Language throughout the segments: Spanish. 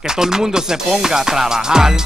Que todo el mundo se ponga a trabajar.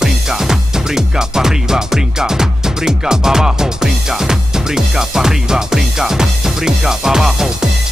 Brinca, brinca pa' arriba, brinca, brinca pa' abajo, brinca, brinca pa' arriba, brinca, brinca pa' abajo.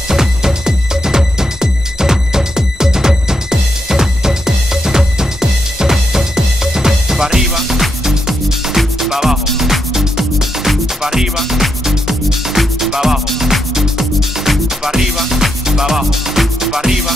para arriba,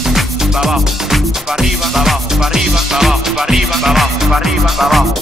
para abajo, para arriba, para abajo, para arriba, para abajo, para arriba, para abajo, para arriba, para abajo.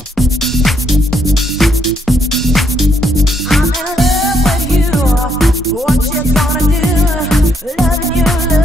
What you gonna do? Loving you.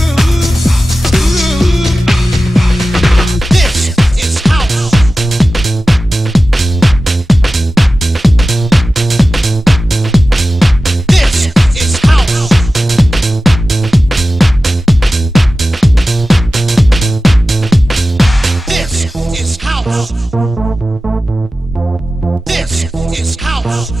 Show.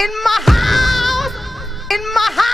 in my house, in my house.